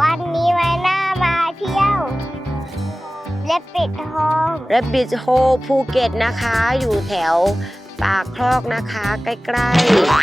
วันนี้ไว้หน้ามาเที่ยวเล็บปิดทองเรบบิ h โฮภูเก็ตนะคะ อยู่แถวปากคลอกนะคะ ใกล้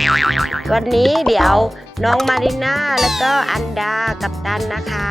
ๆ วันนี้เดี๋ยวน้องมาริน่าแล้วก็อันดากับตันนะคะ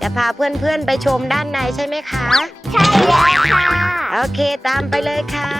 จะพาเพื่อนๆไปชมด้านในใช่ไหมคะ ใช่แล้วค่ะโอเคตามไปเลยค่ะ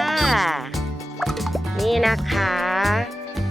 นี่นะคะ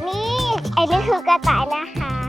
นี่ไอ้นี่คือกระต่ายนะคะ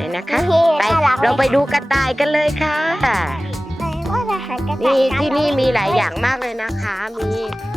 ไหนนะคะนี่ไปน่ารักเราไปดูกระต่ายกันเลยค่ะไปว่าอาหารกระต่ายนี่กัที่นี่มีหลายอย่างมากเลยนะคะ มี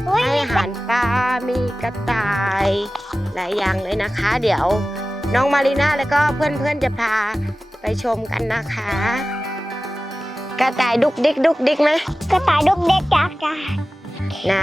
อุ๊ยให้อาหารปลา มีกระต่าย หลายอย่างเลยนะคะ เดี๋ยวน้องมารีน่าแล้วก็เพื่อนๆจะพาไปชมกันนะคะ กระต่ายดุกดิกดุกดิกไหมกระต่ายดุกเด็กจากจ้าไหน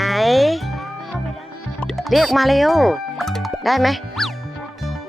เรียกมาเร็ว ได้ไหม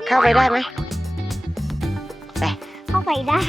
เข้าไปได้ไหม เข้าไปได้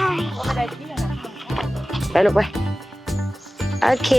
ไปลูกไปโอเค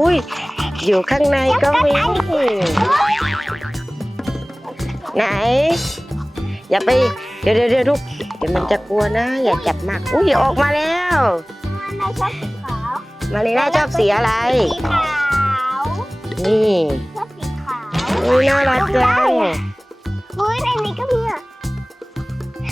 อุ้ย อยู่ข้างในก็มีไหน อย่าไป เดี๋ยวเดี๋ยวเดี๋ยวลูกเดี๋ยวมันจะกลัวนะ อย่าจับมาก อุ้ยออกมาแล้วในชอบสีขาวมารีน่าชอบสีอะไร สีขาว นี่ชอบสีขาวอุ้ยน่ารักจังอุ้ยในนี้ก็มีอะ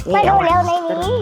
นี่มาดูเอาเร็วในนี้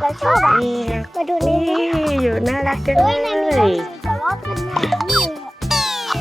เราชอบอะนี่นะมาดูในนี่นี้อยู่น่ารักจังเฮ้ยเลในนี้ก็ยมีแต่ว่าเป็นหนังนี่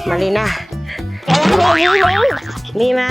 มารีน่าเดี๋ยวเราดูในนี้มีไหม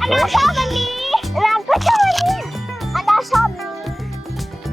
อันดาชอบอันนี้เราก็ชอบอันนี้อันดาชอบอันนี้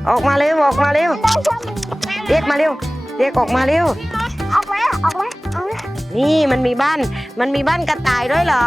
ออกมาเร็วออกมาเร็ว อันดาชอบอันนี้เรียกมาเร็ว เรียกออกมาเร็ว ออกมาออกมาออกมานี่มันมีบ้าน มันมีบ้านกระต่ายด้วยเหรอ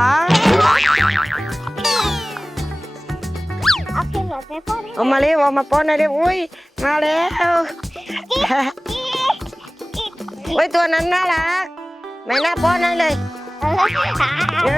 เอาเข็มหน่อยไปพ่อให้เอามาเร็วเอามาป้อนหนะเร็วอุ้ยมาแล้วเฮ้ยตัวนั้นน่ารักไม่น่าป้อนให้เลย เออเดี๋ย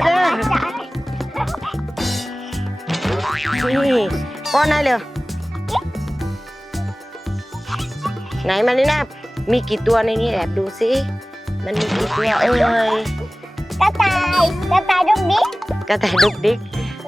วเดี๋ยวนี่ป้อนให้เร็วไหนมานี่นะมีกี่ตัวในนี้แอบดูสิมันมีกี่ตัวเอ้ยกระต่ายกระต่ายดุกดิ๊กกระต่ายดุกดิก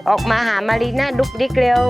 ออกมาหามารีน่าดุกดิกเร็ว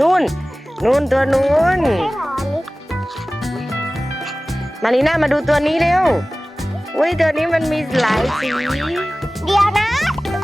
นู่นนู่นตัวนู้นใช่หรอนี่มารีน่ามาดูตัวนี้เร็วอุ้ยตัวนี้มันมีหลายสีเดี๋ยวนะ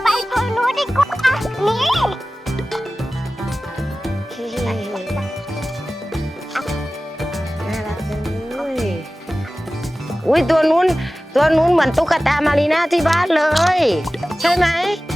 ไปคนนู้นดีกว่านี่น่ารักจังเลยอุ้ยตัวนู้นตัวนู้นเหมือนตุ๊กตามารีน่าที่บ้านเลย ใช่ไหม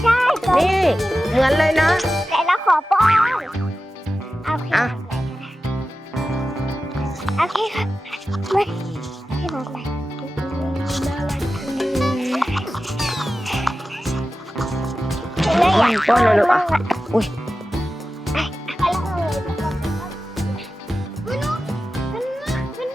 ใช่ตัวนี่เหมือนเลยเนาะแต่เราขอป้อนเอาอะโอเคครับไม่ให้บอกไปไม่อยากป้อนเลยลูกอะอุ้ยไปแล้วเลยมันมันมัน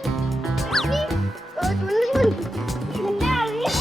นี่เออตัวนี้มันมันได้เลย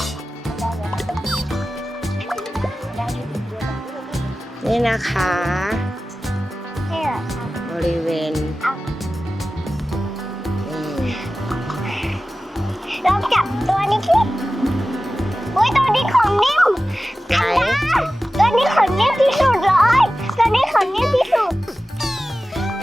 นี่นะคะ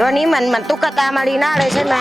ตัวนี้เหมือนเหมือนตุ๊กตามารีน่าเลยใช่ไหม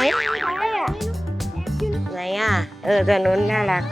ไหนอะ เออตัวนู้นน่ารัก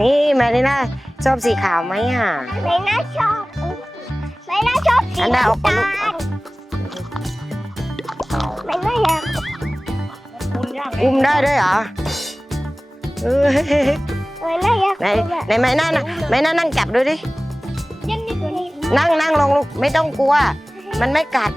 นี่มารีน่าชอบสีขาวไหมอะไม่น่าชอบไม่น่าชอบสีอันดาออกมาน้ำลูกตาลไม่น่าอยากอุ้มได้ด้วยเหรอเออไม่น่าอยากไหนไหนไม่น่านะไม่น่านั่งจับดูดิยันนี่ตัวนี้นั่งนั่งลงลูกไม่ต้องกลัว มันไม่กัด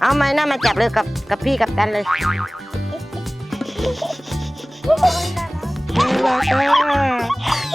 เอาไม้น่ามาจับเลยกับกับพี่กับตันเลย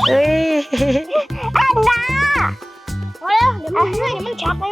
เฮ้ยอันดาเอาเร็วเดี๋ยวมันเมื่อยเดี๋ยวมันชักไป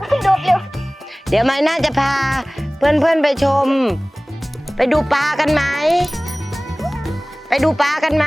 มันโดดเร็วเดี๋ยวไม้น่าจะพาเพื่อนเพื่อนๆไปชม ไปดูปลากันไหมไปดูปลากันไหม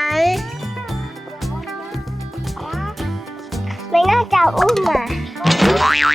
ไม่น่าจะอุ้มอะ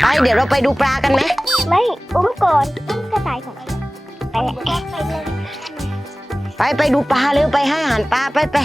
ไปเดี๋ยวเราไปดูปลากันไหมไม่อุ้มก่อนอุ้มกระต่ายก่อนไปไปเลยไปไปดูปลาเร็วไปให้อาหารปลาไปไป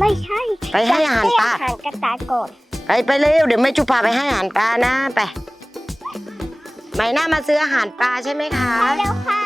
ไม่ใช่ไปให้อาหารปลาให้อาหารกระต่ายก่อนไปไปไปเร็วเดี๋ยวแม่ชุพาไปให้อาหารปลานะไปไหมหน้ามาซื้ออาหารปลาใช่ไหมคะไปเร็วค่ะ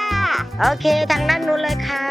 โอเคทางด้านนู้นเลยค่ะ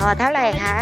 ห่อเท่าไหร่คะ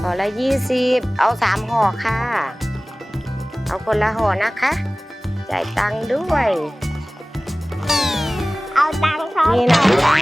ห่อละยี่สิบเอาสามห่อค่ะ เอาคนละห่อนะคะ จ่ายตังค์ด้วย เอาตังค์เขานี่นะคะ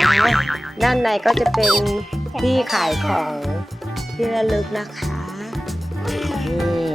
ด้านในก็จะเป็นที่ขายของที่ระลึกนะคะนี่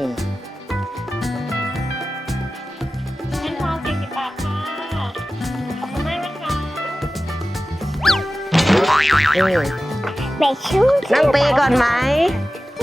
เป็นทองสี่สิบบาทค่ะ ขอบคุณมากนะคะนี่เบชูนั่งเปก่อนไหม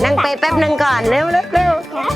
นั่งเปแป๊บหนึ่งก่อนเร็วเร็วเร็วนะ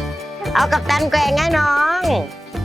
เอากับตันแกว่งให้น้อง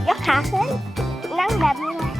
ยกขาขึ้น นั่งแบบนี้นะ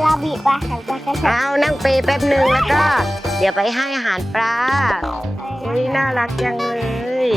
เราบีบปลาหันปลากันเถอะเอานั่งเปแป๊บหนึ่งแล้วก็ เดี๋ยวไปให้อาหารปลาอุ้ยน่ารักจังเลย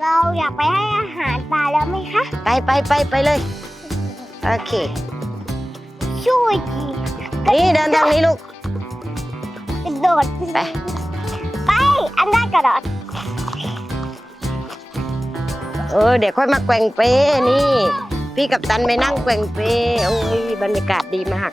เราอยากไปให้อาหารปลาแล้วไหมคะ ไปไปไปไปเลย โอเค ช่วยจีนี่เดินทางนี้ลูกกระโดดไป ไป อันได้กระโดด เออเดี๋ยวค่อยมาแกว่งเปนี่ พี่กับตันไปนั่งแกว่งเปโอ้ยบรรยากาศดีมาก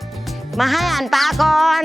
มาให้อาหารปลาก่อน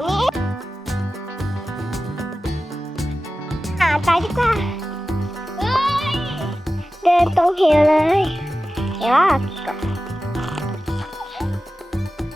นี่หาไปดีกว่าเอ้ยเดินตรงเหวเลยเดี๋ยว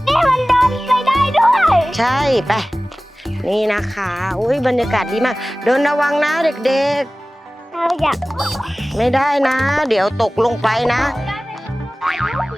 นี่มันเดินไปได้ด้วย ใช่ไปนี่นะคะ อุ้ยบรรยากาศดีมาก เดินระวังนะเด็ก เราอยากไม่ได้นะ เดี๋ยวตกลงไปนะ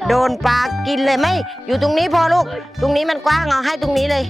โดนปลากินเลยไม่ อยู่ตรงนี้พอลูก ตรงนี้มันกว้างเอาให้ตรงนี้เลย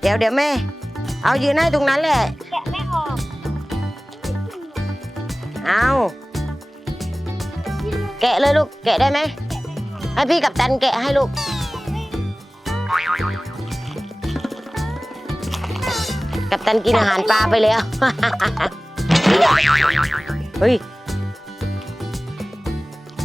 เดี๋ยวเดี๋ยวแม่ เอายืนให้ตรงนั้นแหละ แกะไม่ออกเอาแกะเลยลูก แกะได้ไหม ให้พี่กับตันแกะให้ลูก กับตันกินอาหารปลาไปแล้ว เฮ้ย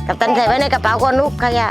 กับตันใส่ไว้ในกระเป๋าก่อนลูกขยะ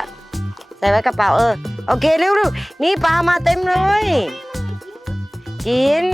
ใส่ไว้กระเป๋าเออ โอเคเร็วเร็วนี่ปลามาเต็มเลย กิน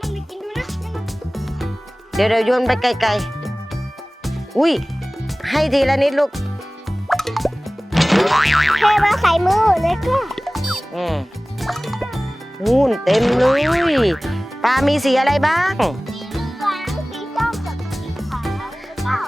มันไม่กินดูนะเดี๋ยวเดี๋ยวโยนไปไกลๆ อุ้ย ให้ทีละนิดลูกเทมาใส่มือเลยก็อืมนู่นเต็มเลย ปลามีสีอะไรบ้าง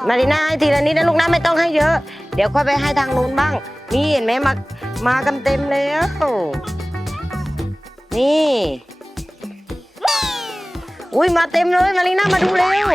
มารีน่าให้ทีละนิดนะลูกนะไม่ต้องให้เยอะ เดี๋ยวค่อยไปให้ทางนู้นบ้าง นี่เห็นไหมมามากันเต็มแล้วนี่อุ้ยมาเต็มเลยมารีน่ามาดูเร็ว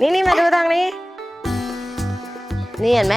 นี่นี่มาดูทางนี้ นี่เห็นไหม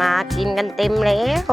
มากินกันเต็มแล้ว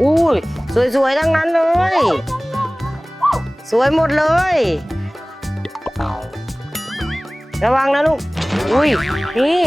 อุ้ยสวยๆทั้งนั้นเลย สวยหมดเลย ระวังนะลูก อุ้ย นี่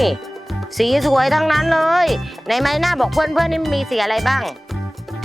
สีสวยทั้งนั้นเลย ในไม้หน้าบอกเพื่อนเพื่อนๆนี่มีสีอะไรบ้าง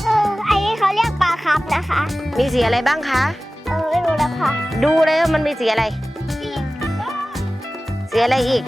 เอออันนี้เขาเรียกปลาครับนะคะ มีสีอะไรบ้างคะ เออไม่รู้แล้วค่ะ ดูเลยว่ามันมีสีอะไร สีอะไรอีก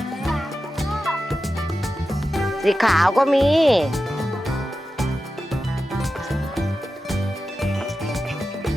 สีขาวก็มี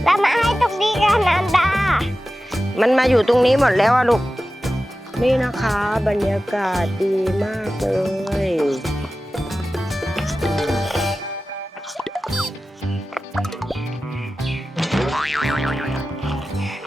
เรามาให้ตรงนี้กันอันดา มันมาอยู่ตรงนี้หมดแล้วอะลูก นี่นะคะ บรรยากาศดีมากเลย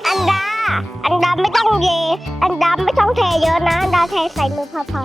อันดา อันดาไม่ต้องเย อันดาไม่ต้องเทเยอะนะอันดาเทใส่มือพอ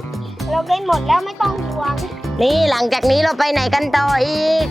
ๆเราได้หมดแล้วไม่ต้องห่วง นี่หลังจากนี้เราไปไหนกันต่ออีก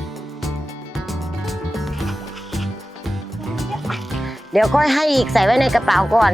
เดี๋ยวค่อยให้อีกใส่ไว้ในกระเป๋าก่อน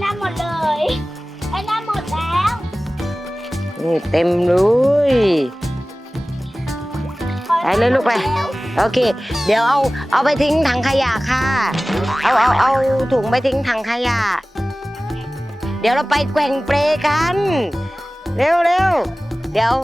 ได้หมดเลย ได้หมดแล้วนี่เต็มเลยไปเลยลูกไป โอเค เดี๋ยวเอาเอาไปทิ้งถังขยะค่ะ เอาเอาเอาถุงไปทิ้งถังขยะ เดี๋ยวเราไปแกว่งเปรกัน เร็วเร็วเดี๋ยว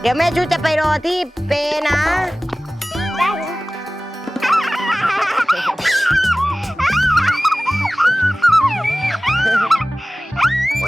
เดี๋ยวแม่ชุจะไปรอที่เปนะได้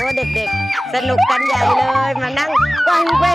โอ้เด็กๆ สนุกกันใหญ่เลย มานั่งแกว่งเปร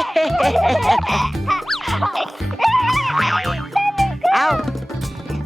เอา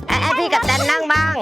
ไอ้ไอ้พี่กับตันนั่งบ้าง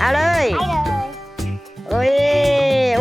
เอาเลยไปเลยโอ้ย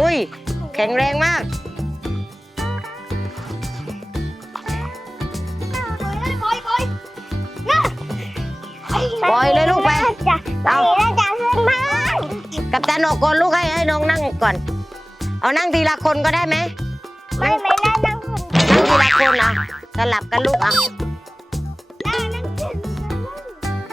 อุ้ย แข็งแรงมากปล่อยเลยลูกไปจะเอา กับตันออกก่อนลูกให้ให้น้องนั่งก่อน เอานั่งทีละคนก็ได้ไหมไม่ไม่น่านั่งคนนั่งทีละคนอะสลับกันลูกอะน่านั่งขึ้น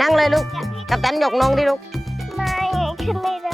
นั่งเลยลูก กับตันหยกน้องดิลูก ไม่ขึ้นไม่ได้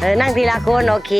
เออนั่งทีละคนโอเค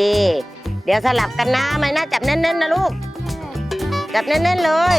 เดี๋ยวสลับกันนะไม่น่าจับแน่นๆนะลูก จับแน่นๆเลย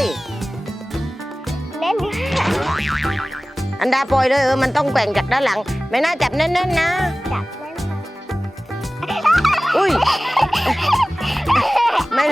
เล่น อันดาปล่อยเลยเออมันต้องแกว่งจากด้านหลัง ไม่น่าจับแน่นๆนะจับแน่นอุ้ยไม่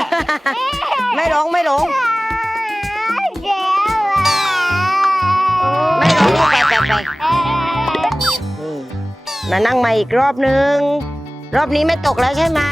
ไม่ร้องไม่ร้องเจ้าอะไม่ร้องลูกไปไปไปอืมมานั่งใหมาอีกรอบนึง รอบนี้ไม่ตกแล้วใช่ไหม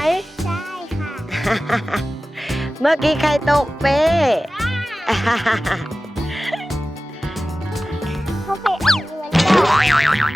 ใช่ค่ะ เมื่อกี้ใครตกเป้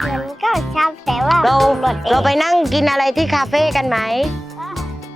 ก็เงินก็ชอบแต่ว่าเราหมดเอเรางไปนั่งกินอะไรที่คาเฟ่กันไหม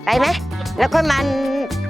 ไปไหมแล้วค่อยมา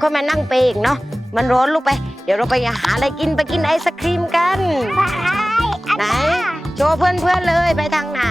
ค่อยมานั่งเปอีกเนาะมันร้อนลูกไป เดี๋ยวเราไปหาอะไรกินไปกินไอศครีมกันไปอันไหนน่ะโชว์เพื่อนๆเลยไปทางไหน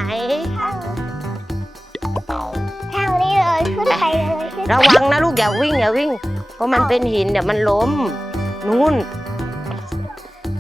ทางนี้เลยขึ้นไปเลยขึ้นระวังนะลูกอย่าวิ่งอย่าวิ่ง เพราะมันเป็นหินเดี๋ยวมันล้มนู่น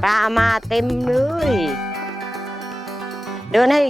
ปลามาเต็มเลย เดินให้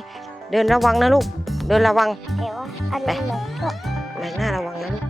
เดินระวังนะลูก เดินระวัง เดี๋ยวอันนี้มันก็อะไรหน้าระวังนะลูก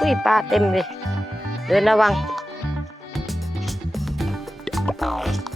อุ้ยปลาเต็มเลย เดินระวัง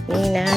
นี่นะ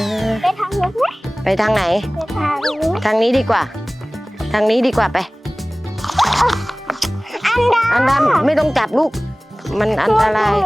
ไปทางนู้นไหมไปทางไหน ไปทางนี้ทางนี้ดีกว่า ทางนี้ดีกว่าไป อันดาอันนั้นไม่ต้องจับลูก มันอันตราย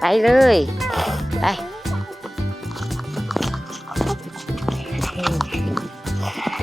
ไปเลย ไป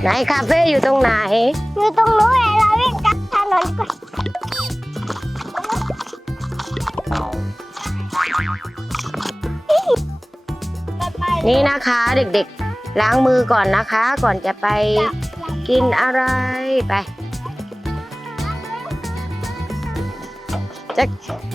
ไหนคาเฟ่อยู่ตรงไหน อยู่ตรงนู้นเลยเราวิ่งกลับถนนก่อนไปนี่นะคะเด็กๆ ล้างมือก่อนนะคะ ก่อนจะไปกินอะไรไปจะ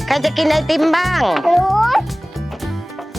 ใครจะกินไอติมบ้างรู้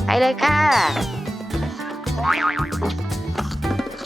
ไปเลยค่ะ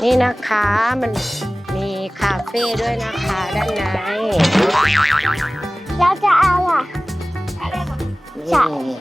นี่นะคะมันมีคาเฟ่ด้วยนะคะด้านในเราจะเอาอะนี่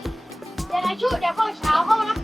เดี๋ยวนะชุดเดี๋ยวพ่อเช้าเข้านะ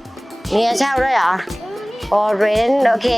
มีให้เช่าด้วยเหรอออเรนโอเค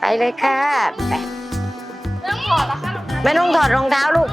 ไปเลยค่ะไปเรื่องขอแล้วค่ะไม่ต้องถอดรองเท้าลูก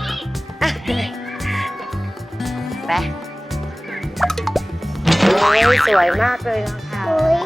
ไปโอ้ยสวยมากเลยนะคะอุ้ย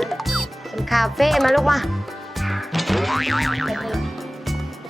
เป็นคาเฟ่มาลูกมา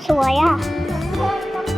สวยอะ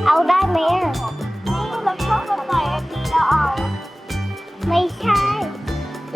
เอาได้ไหมอะเราชอบใส่อันนี้เราเอา ไม่ใช่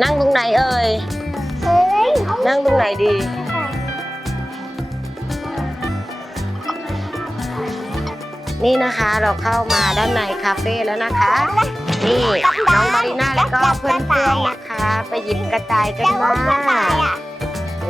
นั่งตรงไหนเอ่ย เฮ้ยนั่งตรงไหนดี นี่นะคะเราเข้ามาด้านในคาเฟ่แล้วนะคะ นี่น้องมารีน่าแล้วก็เพื่อนๆนะคะ ไปหยิบกระต่ายกันมา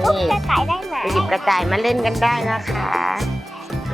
อุ้มกระต่ายอะอุ้มนี่กระต่ายได้ไหมไปหยิบกระต่ายมาเล่นกันได้นะคะ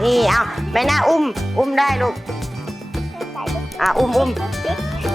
นี่เอาไม่น่าอุ้ม อุ้มได้ลูกอะอุ้มอุ้ม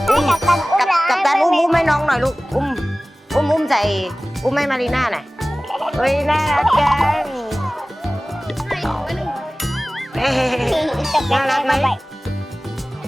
ให้กับตันอุ้มกับนะกับตันอุ้มอุ้มให้น้องหน่อยลูกอุ้มอุ้มอุ้มใส่อุ้มให้มารีน่าหน่อยเฮ้ยน่ารักจังเอ้ยน่ารักไหม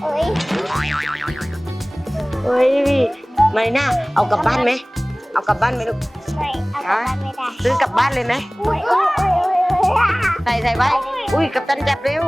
เอ้ยเฮ้ยมารีน่าเอากลับบ้านไหม เอากลับบ้านไหมลูก ไม่เอากลับบ้านไม่ได้ซื้อกลับบ้านเลยไหมอุ้ยอุ้ยอุ้ยอุ้ยอุ้ยอะใส่ใส่ไว้ อุ้ยกับตันจับเร็ว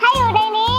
ให้อยู่ในนี้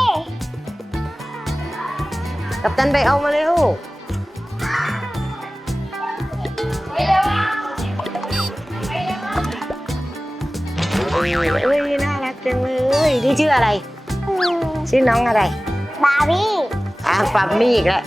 กับตันไปเอามาเร็ว เอ้ยเอ้ยน่ารักจังเลย นี่ชื่ออะไร อืมชื่อน้องอะไร บาร์บี้ อะปัมมี่อีกแล้ว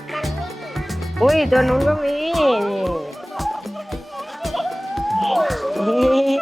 อุ้ยตัวนู้นก็มีนี่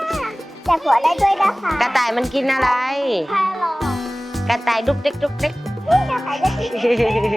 แต่ผัวได้ด้วยนะคะกระต่ายมันกินอะไรฮัลโหลกระต่ายดุกดิกดุกดิกนี่กระต่ายได้ด้วย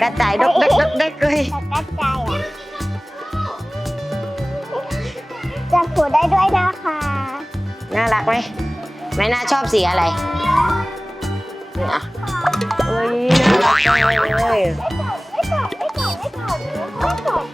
กระต่ายดกเด็กดกเด็กเลยแต่กระจายอะจับผูได้ด้วยนะคะน่ารักไหมไม่น่าชอบสีอะไรนี่อะ เฮ้ยน่ารักจังเลยไม่ถอดไม่ถอดไม่ถอดไม่ถอดไม่ถอด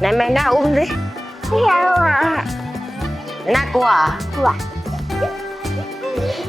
ไหนไม่น่าอุ้มสิไม่เอาอะน่ากลัวเหรอกลัว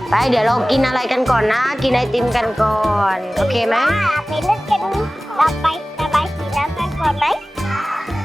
ไปเดี๋ยวเรากินอะไรกันก่อนนะ กินไอติมกันก่อน โอเคไหมไปเล่นกันเราไประบายสีน้ำกันก่อนไหม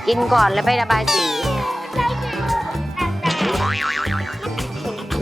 กินก่อนแล้วไประบายสี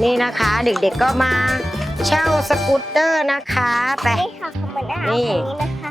นี่นะคะเด็กๆก็มาเช่าสกูตเตอร์นะคะไป นี่ค่ะคอมเมนต์อาหารนี่ตรงนี้นะคะ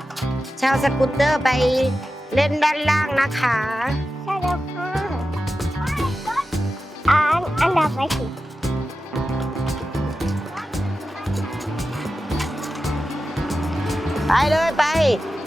เช่าสกูตเตอร์ไปเล่นด้านล่างนะคะ ใช่แล้วค่ะอันอันดับไปสิไปเลยไป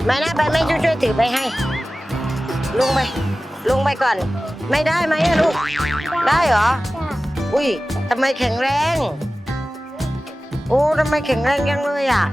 ไม่น่าไปไม่ช่วยช่วยถือไปให้ ลงไป ลงไปก่อน ไม่ได้ไหมอะลูก ได้เหรอ จ้ะอุ้ยทำไมแข็งแรง โอ้ทำไมแข็งแรงยังเลยอะ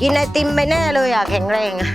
กินไอติมไปแน่เลยอะ แข็งแรงอะ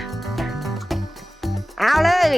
เอาเลย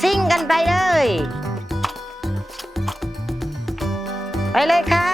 ซิ่งกันไปเลย ไปเลยค่ะ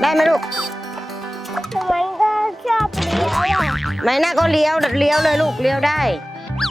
ได้ไหมลูก มันก็ชอบเลี้ยวอะ ไม่น่าก็เลี้ยวเลี้ยวเลยลูก เลี้ยวได้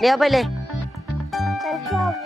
เลี้ยวไปเลยมัน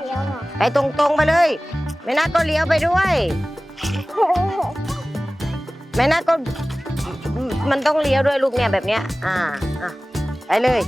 ลี้ยวอะไปตรงๆไปเลยไม่น่าก็เลี้ยวไปด้วยไม่น่าก็มันต้องเลี้ยวด้วยลูกเนี่ยแบบเนี้ย อ่าอะไปเลย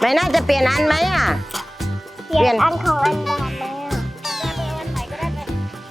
ไม่น่าจะเปลี่ยนอันไหมอะ เปลี่ยนอันของอันดาไหมอะ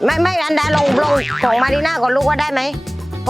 ไม่ไม่อันดาลงลงของมารีน่าก่อนลูกว่าได้ไหม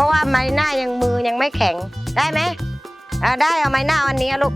ราะว่ามารีน่ายังมือยังไม่แข็งได้ไหมอ่าได้เอามารีน่าวันนี้ลูก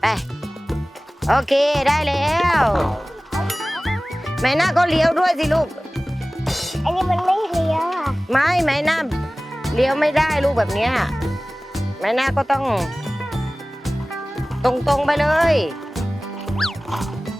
ไปโอเคได้แล้วมารีน่าก็เลี้ยวด้วยสิลูก อันนี้มันไม่เลี้ยวอะไม่ไม่น่าเลี้ยวไม่ได้ลูกแบบเนี้ยไม่น่าก็ต้อง ตรงๆไปเลยยื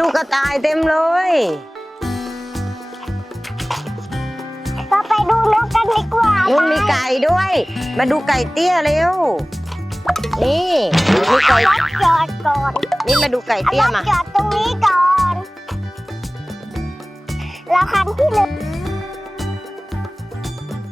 ดูกระต่ายเต็มเลย เราไปดูนกกันดีกว่านู่นมีไก่ด้วย มาดูไก่เตี้ยเร็ว นี่มีไก่รถจอดก่อนนี่มาดูไก่เอาเตี้ยรถมาจอดตรงนี้ก่อนแล้วคันที่หนึ่ง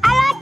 เอารถ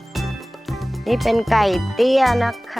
นี่เป็นไก่เตี้ยนะคะ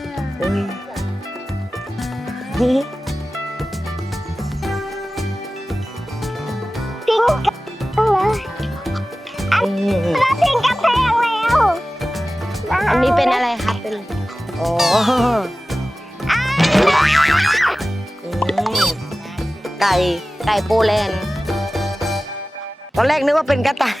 กนึกว่าเป็นกระต่าย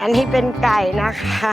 อันนี้เป็นไก่นะคะ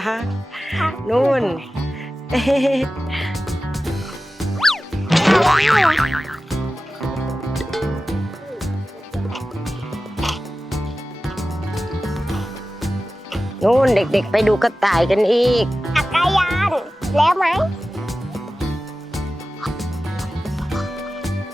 นู่น นู่นเด็กๆไปดูกระต่ายกันอีกจักรยาน แล้วไหม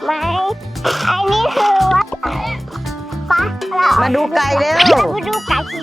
ไม่อันนี้คือ มาดูไก่เร็วเราไปดูไก่สิ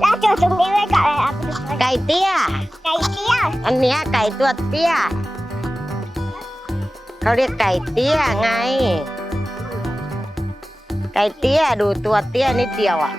แล้วจุดตรงนี้ไว้ก่อนเลยเอาไปดูไก่ไก่เตี้ย ไก่เตี้ย อันเนี้ยไก่ตัวเตี้ย เขาเรียกไก่เตี้ยไง ไก่เตี้ยดูตัวเตี้ยนิดเดียวอะ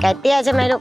ไก่เตี้ยใช่ไหมลูก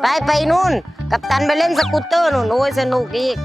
ไปไปนู่น กับตันไปเล่นสกูตเตอร์นู่นโอ้ยสนุกอีก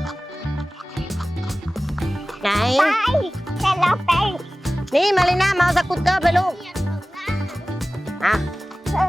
ไหน ไปเสร็จแล้วไปนี่มาริน่ามาเอาสกูตเตอร์ไปลูก อะ เอ้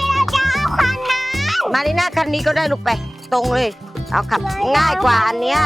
ยเราจะเอาคันนั้นมาริน่าคันนี้ก็ได้ลูกไป ตรงเลย เอาขับง่ายกว่าอันเนี้ย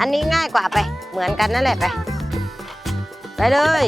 อันนี้ง่ายกว่าไป เหมือนกันนั่นแหละไปเไปเลย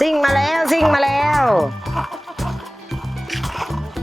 ซิ่งมาแล้วซิ่งมาแล้ว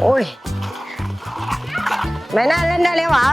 โอ้ยไม่น่าเล่นได้เลยเหรอ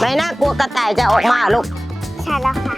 ไม่น่ากลัวกระต่ายจะออกมาลูก ใช่แล้วค่ะ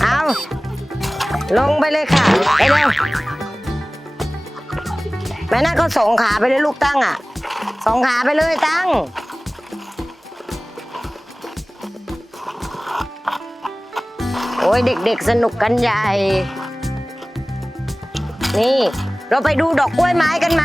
เอาลงไปเลยค่ะไปเร็วแม่น่าก็สองขาไปเลยลูกตั้งอะสองขาไปเลยตั้ง ยเด็กๆสนุกกันใหญ่ นี่ เราไปดูดอกกล้วยไม้กันไหม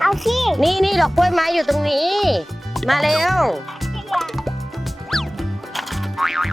เอาสินี่นี่ดอกกล้วยไม้อยู่ตรงนี้ มาเร็ว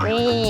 นี่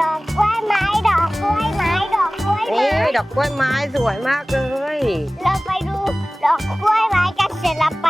ดอกกล้วยไม้ดอกกล้วยไม้ดอกกล้วยนี่ไม้ดอกกล้วยไม้สวยมากเลย เราไปดูดอกกล้วยไม้กันเสร็จแล้วไป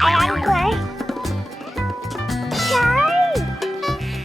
แอนไหมใช่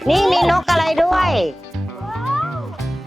นี่มีนกอะไรด้วยว้าว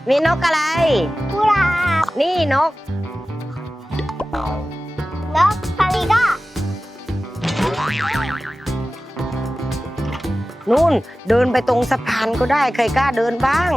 มีนกอะไร กุหลาบนี่นก นกฟามิโก้นู่นเดินไปตรงสะพานก็ได้ ใครกล้าเดินบ้าง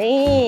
นี่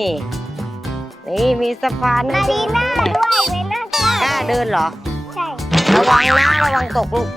นี่มีสะพานมาให้ดีน่าด้วยไม่น่ากล้ากล้าเดินเหรอ ใช่ระวังนะระวังตกลูก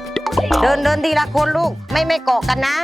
เดินเดินทีละคนลูก ไม่ไม่เกาะกันนะ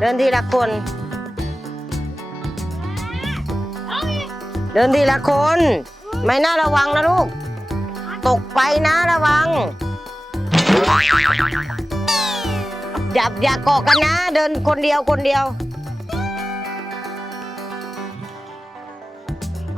เดินทีละคน เดินทีละคน ไม่น่าระวังนะลูก ตกไปนะระวัง อย่าอย่าเกาะกันนะ เดินคนเดียวคนเดียว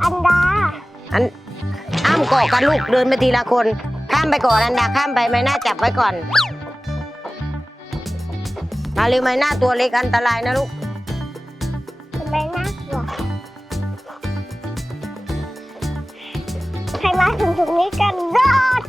อันดา อันอ้ามเกาะกันลูกเดินไปทีละคน ข้ามไปก่อนอันดาข้ามไปไม่น่าจับไว้ก่อนมาเร็วไม่น่าตัวเล็กอันตรายนะลูกทำไมน่า รมาถึงตรงนี้กันรอด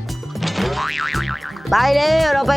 ไปเร็วเราไป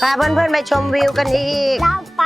พาเพื่อนๆไปชมวิวกันอีก เราไป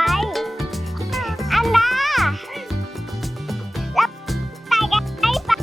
อันดาแล้วไปกันไปปะ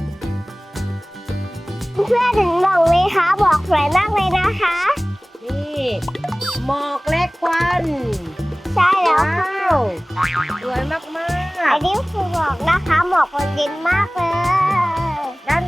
เพื่อนถึงบอกไหมคะบอกสวยมากเลยนะคะ นี่หมอกและควันใช่แล้วว้าค่ะวสวยมากอันนี้คือบอกนะคะหมอกมันเย็นมากเลยๆด้าน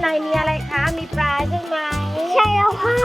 ในมีอะไรคะ มีปลาใช่ไหมใช่แล้วค่ะ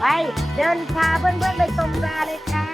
ไปเดินพาเพื่อนๆไปชมปลาเลยค่ะ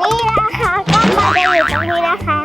นี่นะคะก็มาจะอยู่ตรงนี้นะคะ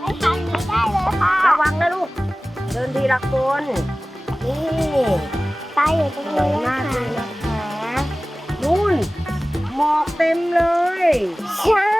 ไปทางนี้ได้เลยค่ะ ระวังนะลูก เดินทีละคน นี่ไปอยู่ตรงสวยนี้นะมากเลคะยนะคะนู่นหมอกเต็มเลย ใช่หรอหมอก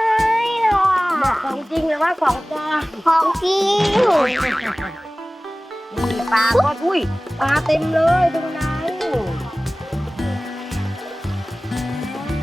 ของจริงหรือว่าของปลอมของจริงนี่ปลาก็อุ้ยปลาเต็มเลยตรงนั้น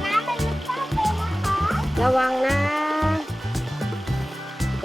น้ำมันลึกมากเลยนะระวังนะ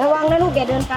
ระวังนะลูกอย่าเดินไป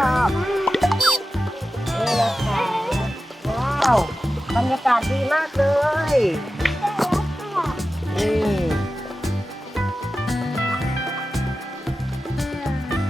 อ้าวนี่นะคะว้าว บรรยากาศดีมากเลย นี่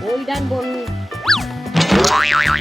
โอ้ยด้านบน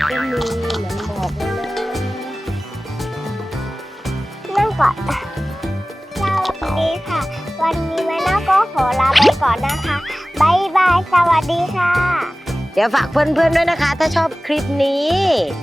ก็มีเหมือนหมอกเลยนะนั่งก่อนสวัสดีค่ะ วันนี้แม่น่าก็ขอลาไปก่อนนะคะบายบาย สวัสดีค่ะ เดี๋ยวฝากเพื่อนๆด้วยนะคะ ถ้าชอบคลิปนี้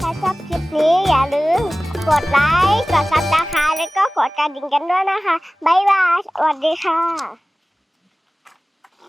ถ้าชอบคลิปนี้อย่าลืม กดไลค์ กดซับสไครต์แล้วก็กดกระดิ่งกันด้วยนะคะบายบาย สวัสดีค่ะ